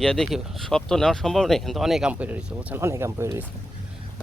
গিয়ে দেখি, সব তো নেওয়া সম্ভব নেই, কিন্তু অনেক আম পড়ে রয়েছে, বুঝছেন? অনেক আম পড়ে রয়েছে।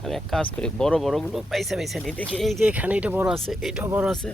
আমি এক কাজ করি, বড় বড়গুলো পাইসা পাইসা নিই দেখি এই যে এখানে এটা বড় আছে, এটাও বড় আছে।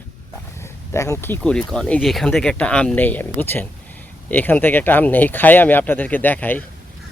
তা এখন কি করি কন? এই যে এখান থেকে একটা আম নেই আমি, বুঝছেন? এখান থেকে একটা আম নেই, খাই আমি আপনাদেরকে দেখাই,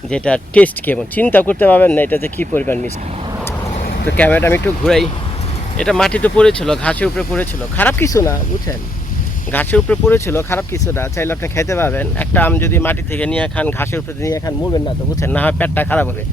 যেটা টেস্ট কেমন। চিন্তা করতে পারবেন না এটা যে কী পরিমাণ মিষ্টি। তো ক্যামেরাটা আমি একটু ঘুরাই। এটা মাটিতে পড়েছিল, ঘাসের উপরে পড়েছিল, খারাপ কিছু না, বুঝছেন? ঘাসের উপরে পড়েছিল, খারাপ কিছু না, চাইলে আপনি খেতে পাবেন একটা আম যদি মাটি থেকে নিয়ে খান, ঘাসের উপরে নিয়ে খান, মরবেন না তো, বুঝছেন? না হয় পেটটা খারাপ হবে।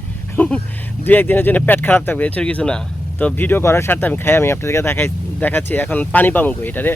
দু একদিনের জন্য পেট খারাপ থাকবে, এছাড়া কিছু না। তো ভিডিও করার সাথে আমি খাই, আমি আপনাদেরকে দেখাই, দেখাচ্ছি, এখন পানি পাবো কই? এটারে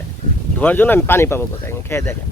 ধোয়ার জন্য আমি পানি পাবো কোথায়? এখন খেয়ে দেখেন।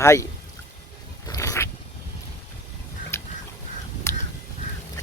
ভাই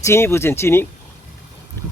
চিনি বুঝেন চিনি।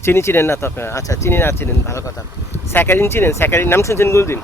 চিনি চিনেন না তো আপনারা? আচ্ছা চিনি না চিনেন ভালো কথা। স্যাকারিন চিনেন? স্যাকারিন নাম শুনছেন গুলদিন?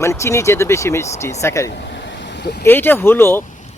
মানে চিনি যেহেতু বেশি মিষ্টি স্যাকারিন। তো এইটা হলো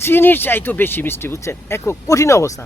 চিনির চাইতো বেশি মিষ্টি বুঝছেন? এক কঠিন অবস্থা।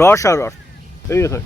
রস আর রস। এই দেখুন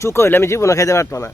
চুক হইলে আমি জীবনে খাইতে পারতো না।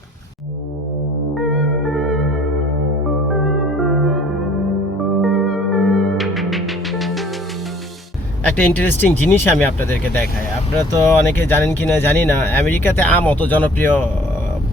একটা ইন্টারেস্টিং জিনিস আমি আপনাদেরকে দেখাই। আপনারা তো অনেকে জানেন কি না জানি না, আমেরিকাতে আম অত জনপ্রিয়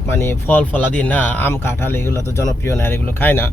মানে ফল ফলাদি না, আম, কাঁঠাল এগুলো তো জনপ্রিয় না এগুলো খায় না।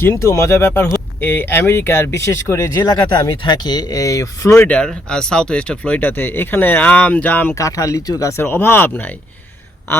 কিন্তু মজার ব্যাপার এই আমেরিকার বিশেষ করে যে এলাকাতে আমি থাকি, এই ফ্লোরিডার সাউথ ওয়েস্ট ফ্লোরিডাতে এখানে আম, জাম, কাঁঠাল, লিচু গাছের অভাব নাই।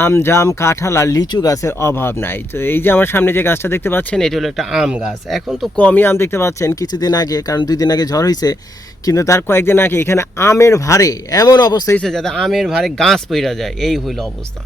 আম, জাম, কাঁঠাল আর লিচু গাছের অভাব নাই। তো এই যে আমার সামনে যে গাছটা দেখতে পাচ্ছেন, এটা হলো একটা আম গাছ। এখন তো কমই আম দেখতে পাচ্ছেন, কিছুদিন আগে, কারণ দুই দিন আগে ঝড় হয়েছে কিন্তু তার কয়েকদিন আগে এখানে আমের ভারে এমন অবস্থা হয়েছে যাতে আমের ভারে গাছ পইরা যায়। এই হইল অবস্থা।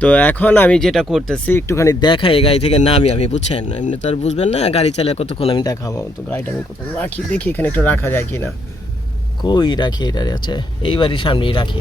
তো এখন আমি যেটা করতেছি, একটুখানি দেখাই গাড়ি থেকে নামি আমি, বুঝছেন? এমনি তো আর বুঝবেন না, গাড়ি চালিয়ে কতক্ষণ আমি দেখাবো? তো গাড়িটা আমি কোথাও রাখি? দেখি এখানে একটু রাখা যায় কি না কই রাখি এটা আছে এই বাড়ির সামনেই রাখি।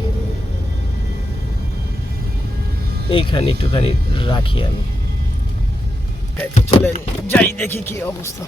এইখানে একটুখানি রাখি আমি। চলে যাই দেখি কি অবস্থা।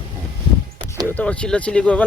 তো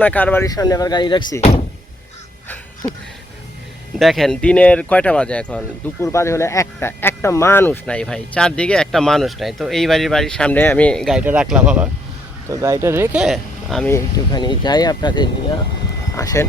না, কার বাড়ির সামনে গাড়ি রাখছি? দেখেন, দিনের কয়টা বাজে এখন? দুপুর বাজে হলে একটা একটা মানুষ নাই ভাই, চারদিকে একটা মানুষ নাই। তো এই বাড়ির বাড়ির সামনে আমি গাড়িটা রাখলাম আমার তো গাড়িটা রেখে আমি একটুখানি যাই, আপনাদের নিয়ে আসেন।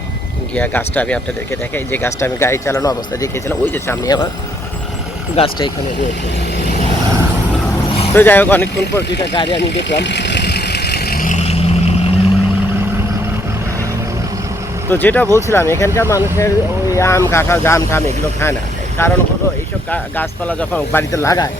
গিয়া গাছটা আমি আপনাদেরকে দেখাই। যে গাছটা আমি গাড়ি চালানো অবস্থা দেখিয়েছিলাম, ওই যে সামনে আমার গাছটা এখানে রয়েছে। তো যাই হোক, অনেকক্ষণ পর দুইটা গাড়ি আমি দেখলাম। তো যেটা বলছিলাম, এখানকার মানুষের ওই আম, কাঁঠাল, জাম টাম এগুলো খায় না। কারণ হলো এইসব গাছপালা যখন বাড়িতে লাগায়,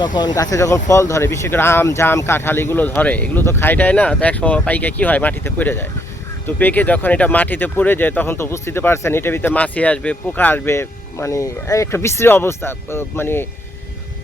তখন গাছে যখন ফল ধরে, বিশেষ করে আম, জাম, কাঁঠাল এগুলো ধরে, এগুলো তো খাইটাই না, তো একসময় পাইকে কী হয়, মাটিতে পড়ে যায়। তো পেকে যখন এটা মাটিতে পড়ে যায়, তখন তো বুঝতে পারছেন, এটার ভিতরে মাছি আসবে, পোকা আসবে মানে একটা বিশ্রী অবস্থা মানে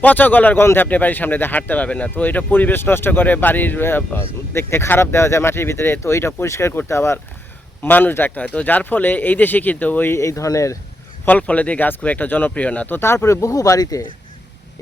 পচা গলার গন্ধে আপনি বাড়ির সামনে দিয়ে হাঁটতে পারবেন না। তো এটা পরিবেশ নষ্ট করে, বাড়ির দেখতে খারাপ দেওয়া যায় মাটির ভিতরে, তো এইটা পরিষ্কার করতে আবার মানুষ ডাকতে হয়। তো যার ফলে এই দেশে কিন্তু ওই, এই ধরনের ফল ফলাদি গাছ খুব একটা জনপ্রিয় না। তো তারপরে বহু বাড়িতে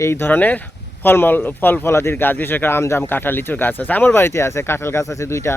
এই ধরনের ফলমল, ফল ফলাদির গাছ, বিশেষ করে আম জাম কাঁঠাল, লিচুর গাছ আছে। আমার বাড়িতে আছে, কাঁঠাল গাছ আছে দুইটা,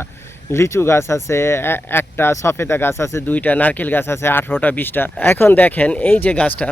লিচু গাছ আছে একটা সফেদা গাছ আছে দুইটা, নারকেল গাছ আছে আঠেরোটা, বিশটা। এখন দেখেন এই যে গাছটা,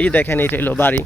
এই দেখেন এটা হলো বাড়ি।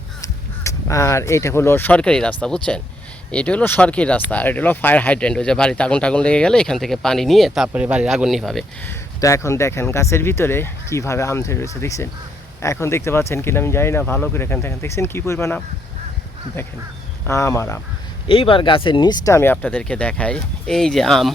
আর এইটা হলো সরকারি রাস্তা, বুঝছেন? এটা হলো সরকারি রাস্তা, আর এটা হলো ফায়ার হাইড্রেন্ট ওই যে বাড়িতে আগুন টাগুন লেগে গেলে এখান থেকে পানি নিয়ে তারপরে বাড়ির আগুন নিভাবে। তো এখন দেখেন গাছের ভিতরে কীভাবে আম ধরে রয়েছে, দেখছেন? এখন দেখতে পাচ্ছেন কিনা আমি জানি না, ভালো করে এখান থেকে, দেখছেন কী পরিমাণ আম? দেখেন, আম আর আম। এইবার গাছের নিচটা আমি আপনাদেরকে দেখাই, এই যে আম।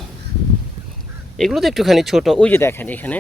এগুলো তো একটুখানি ছোট, ওই যে দেখেন এখানে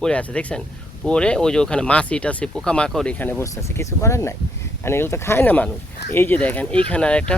পড়ে আছে, দেখছেন? পড়ে ওই যে ওখানে মাছিট আছে পোকামাকড় এখানে বসে আছে, কিছু করার নাই। আর এগুলো তো খায় না মানুষ। এই যে দেখেন, এইখানে আর একটা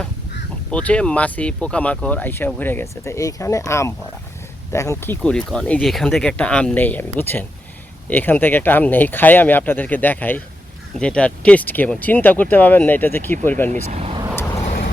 পচে মাছি, পোকামাকড় আইসা ভরে গেছে। তো এইখানে আম ভরা। তো এখন কি করি কন? এই যে এখান থেকে একটা আম নেই আমি, বুঝছেন? এখান থেকে একটা আম নেই। খাই, আমি আপনাদেরকে দেখাই যেটা টেস্ট কেমন। চিন্তা করতে পারবেন না এটা যে কী পরিমাণ মিষ্টি।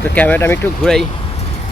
তো ক্যামেরাটা আমি একটু ঘুরাই।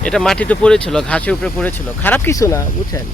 এটা মাটিতে পড়েছিল, ঘাসের উপরে পড়েছিল। খারাপ কিছু না, বুঝছেন?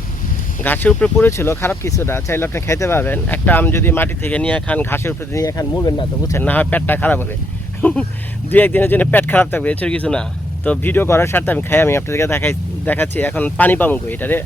ঘাসের উপরে পড়েছিল, খারাপ কিছু না। চাইলে আপনি খেতে পারবেন। একটা আম যদি মাটি থেকে নিয়ে খান, ঘাসের উপরে নিয়ে খান, মরবেন না তো, বুঝছেন? না হয় পেটটা খারাপ হবে। দু একদিনের জন্য পেট খারাপ থাকবে, এছাড়া কিছু না। তো ভিডিও করার সাথে আমি খাই, আমি আপনাদেরকে দেখাই দেখাচ্ছি, এখন পানি পাবো কই? এটারে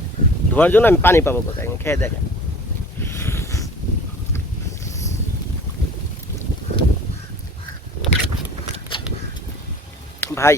ধোয়ার জন্য আমি পানি পাবো কোথায়? আমি খেয়ে দেখেন। ভাই,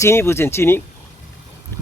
চিনি বুঝেন, চিনি।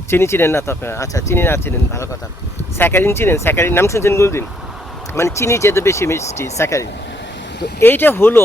চিনি চিনেন না তো আপনারা? আচ্ছা চিনি না চিনেন, ভালো কথা। স্যাকারিন চিনেন, স্যাকারিন, নাম শুনছেন গুলদিন? মানে চিনির চাইতে বেশি মিষ্টি, স্যাকারিন। তো এইটা হলো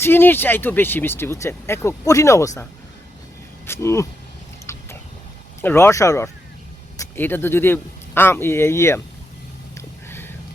চিনির চাইতে বেশি মিষ্টি, বুঝছেন? এক কঠিন অবস্থা। রস আর রস। এটা তো যদি আম ইয়ে-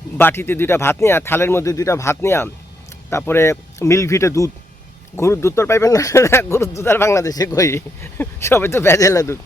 বাটিতে দুইটা ভাত নিয়ে থালের মধ্যে দুইটা ভাত নিয়ে তারপরে মিল্ক ভিটে দুধ। গরুর দুধ তো পাইবেন না, গরুর দুধ আর বাংলাদেশে কই? সবাই তো ভেজেলা দুধ।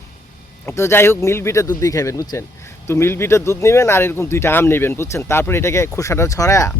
তো যাই হোক মিল্ক বিটের দুধ দিয়ে খাবেন বুঝছেন? তো মিল্ক বিটের দুধ নেবেন আর এরকম দুইটা আম নেবেন, বুঝছেন? তারপর এটাকে খোসাটা ছড়ায়া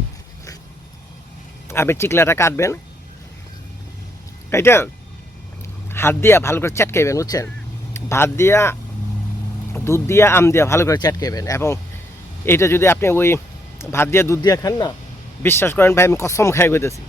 আপনি চিকলাটা কাটবেন। কাইটা? হাত দিয়া ভালো করে চাটকাইবেন বুঝছেন? ভাত দিয়া, দুধ দিয়া, আম দিয়া ভালো করে চাটকাইবেন এবং এটা যদি আপনি ওই ভাত দিয়া, দুধ দিয়া খান না, বিশ্বাস করেন ভাই, আমি কসম খাই গেতেছি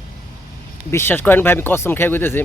বিশ্বাস করেন ভাই, আমি কসম খাই গেতেছি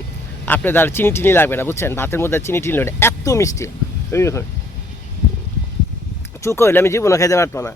আপনার আর চিনি টিনি লাগবে না, বুঝছেন? ভাতের মধ্যে চিনি টিনি লাগবে। এত মিষ্টি। চুক হইলে আমি জীবনে খাইতে পারতো না।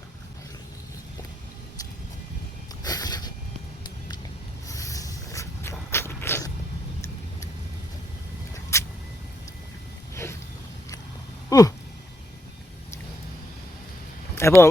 এবং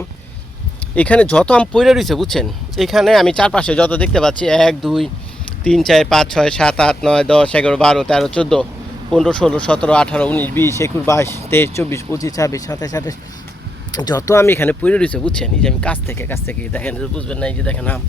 এখানে যত আম পড়ে রয়েছে বুঝছেন? এখানে আমি চারপাশে যত দেখতে পাচ্ছি, এক, দুই, তিন, চার, পাঁচ, ছয়, সাত, আট, নয়, দশ, এগারো, বারো, তেরো, চোদ্দ, পনেরো, ষোলো, সতেরো, আঠারো, উনিশ, বিশ, একুশ, বাইশ, তেইশ, চব্বিশ, পঁচিশ, ছাব্বিশ সাতাশ আঠাশ যত আমি এখানে পড়ে রয়েছে বুঝছেন? এই যে আমি কাছ থেকে কাছ থেকে দেখেন বুঝবেন না, এই যে দেখেন আম।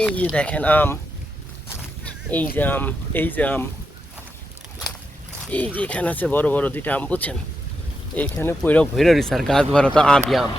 এই যে দেখেন আম, এই যে আম, এই যে আম এই যে এখানে আছে বড় বড় দুইটা আম, বুঝছেন? এইখানে পুরো ভরে রয়েছে আর গাছ ভরা তো আমই আম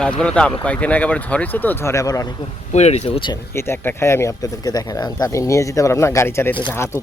গাছ ভরা তো আম, কয়েকদিন আগে আবার ঝরেছে তো, ঝড়ে আবার অনেক পড়ে রয়েছে বুঝছেন? এটা একটা খাই আমি আপনাদেরকে দেখেন তো আমি নিয়ে যেতে পারলাম না, গাড়ি চালিয়ে হাত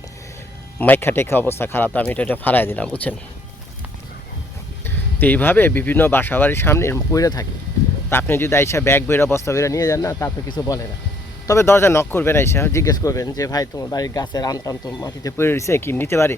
মাইখা টেখা অবস্থা খারাপ, তো আমি এটা ফারাই দিলাম, বুঝছেন? তো এইভাবে বিভিন্ন বাসা বাড়ির সামনে এরকম পড়ে থাকে। তা আপনি যদি আইসা ব্যাগ বইরা, বস্তা বইরা নিয়ে যান না, তা তো কিছু বলে না। তবে দরজা নক করবেন আইসা জিজ্ঞেস করবেন যে, ভাই, তোমার বাড়ির গাছের আম টাম তো মাটিতে পড়ে রয়েছে, কি নিতে পারি?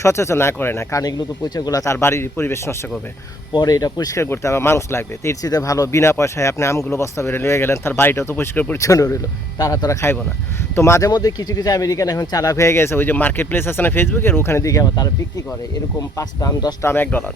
সচেতন না করে না, কারণ এগুলো তো পয়সাগুলো তার বাড়ির পরিবেশ নষ্ট করবে। পরে এটা পরিষ্কার করতে আমার মানুষ লাগবে। তো এর চেয়ে ভালো, বিনা পয়সায় আপনি আমগুলো বস্তা বেড়ে নিয়ে গেলেন, তার বাড়িটা তো পরিষ্কার পরিচ্ছন্ন রইল। তারা তারা খাইবো না। তো মাঝে মধ্যে কিছু কিছু আমেরিকান এখন চালাক হয়ে গেছে, ওই যে মার্কেট প্লেস আছে না ফেসবুকের ওখানে দিকে আবার তারা বিক্রি করে। এরকম পাঁচটা আম, দশটা আম, এক ডলার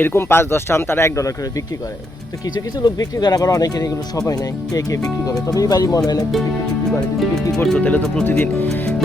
এরকম পাঁচ, দশটা আম তারা এক ডলার করে বিক্রি করে। তো কিছু কিছু লোক বিক্রি করে, আবার অনেকের এগুলো সবাই নেয় কে কে বিক্রি করে তবে এই বাড়ি মনে হয় না বিক্রি করে। যদি বিক্রি করতো, তাহলে তো প্রতিদিন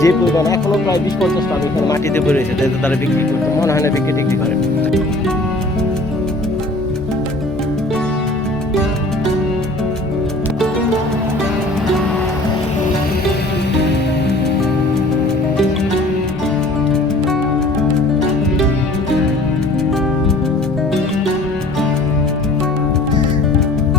যে পরিমাণ এখনও প্রায় বিশ পঞ্চাশটা আমি এখানে মাটিতে পড়ে রয়েছে তাহলে তারা বিক্রি করতো, মনে হয় না বিক্রি, টিক্রি করে।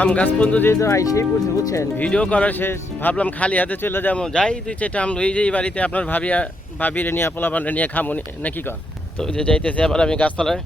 আম গাছ পর্যন্ত যেহেতু আইসেই পড়ছে, বুঝছেন? ভিডিও করা শেষ। ভাবলাম খালি হাতে চলে যাব। যাই দুই চারটা আম লই যাই বাড়িতে, আপনার ভাবিয়া ভাবিরে নিয়ে পোলাপানরে নিয়ে খামো নি- নাকি কন তো যে যাইতেছে আবার আমি গাছতলায়।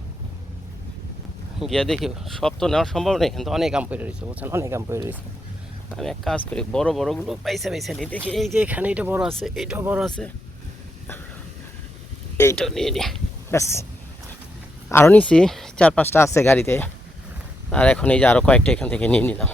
গিয়া দেখি, সব তো নেওয়া সম্ভব নেই, কিন্তু অনেক আম পড়ে রয়েছে বুঝছেন? অনেক আম পড়ে রয়েছে আমি এক কাজ করি, বড় বড়গুলো পাইসা পাইসা নিই দেখি এই যে এখানে এটা বড় আছে, এইটাও বড় আছে। এইটাও নিয়ে নি। ব্যাস। আরও নিছি, চার পাঁচটা আছে গাড়িতে। আর এখন এই যে আরও কয়েকটা এখান থেকে নিয়ে নিলাম।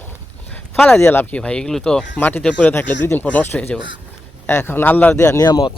ফালা দিয়ে লাভ কি ভাই? এগুলো তো মাটিতে পড়ে থাকলে দুই দিন পর নষ্ট হয়ে যাবে। এখন আল্লাহর দেওয়া নিয়ামত।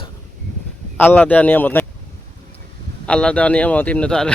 আল্লাহর দেওয়া নিয়ামত না আল্লাহর দেওয়া নিয়ামত এমনি তো আর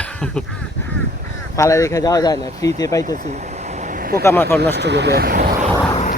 ফালা রেখে যাওয়া যায় না। ফ্রিতে পাইতেছি। পোকামাকড় নষ্ট করবে।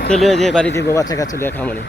চলে যে বাড়ি যাব বাচ্চা কাছে খামানি।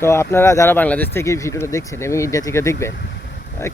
তো আপনারা যারা বাংলাদেশ থেকে ভিডিওটা দেখছেন এবং ইন্ডিয়া থেকে দেখবেন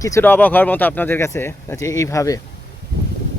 কিছুটা অবাক হওয়ার মতো আপনাদের কাছে যে এইভাবে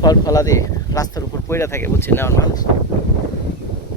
ফল ফলা দিয়ে রাস্তার উপর পড়ে থাকে, বুঝছেন? আমার মানুষ।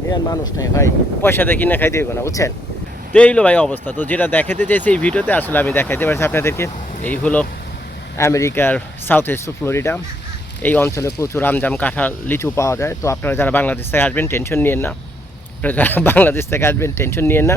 নেওয়ার মানুষ নাই ভাই। পয়সা দিয়ে কিনে খাইতে হইব না, বুঝছেন? তো এই হলো ভাই অবস্থা। তো যেটা দেখাতে চাইছি এই ভিডিওতে, আসলে আমি দেখাইতে পারছি আপনাদেরকে, এই হলো আমেরিকার সাউথ ইস্ট ফ্লোরিডা এই অঞ্চলে প্রচুর আমজাম কাঁঠাল, লিচু পাওয়া যায়। তো আপনারা যারা বাংলাদেশ থেকে আসবেন, টেনশন নিয়েন না। আপনারা যারা বাংলাদেশ থেকে আসবেন, টেনশন নিয়েন না।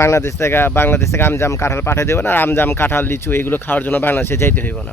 বাংলাদেশ থেকে বাংলাদেশ থেকে আমজাম কাঁঠাল পাঠিয়ে দেবো না, আর আমজাম কাঁঠাল, লিচু, এগুলো খাওয়ার জন্য বাংলাদেশে যাইতে হইব না।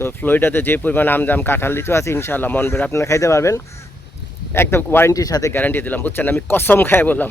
তো ফ্লোরিডাতে যে পরিমাণ আমজাম কাঁঠাল লিচু আছে ইনশাল্লাহ মন বের আপনারা খাইতে পারবেন। একদম ওয়ারেন্টির সাথে গ্যারান্টি দিলাম, বুঝছেন? আমি কসম খায় বললাম।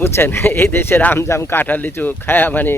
বুঝছেন? এই দেশের আমজাম কাঁঠাল লিচু খায়া মানে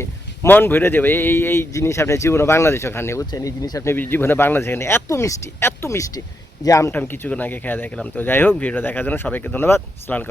মন ভরে যাবে। এই এই জিনিস আপনি জীবনে বাংলাদেশে খাননি, বুঝছেন? এই জিনিস আপনি জীবনে বাংলাদেশে খাননি। এত মিষ্টি এত মিষ্টি যে আমটা আমি কিছুক্ষণ আগে খেয়ে দেখলাম। তো যাই হোক ভিডিও দেখার জন্য সবাইকে ধন্যবাদ। সালাম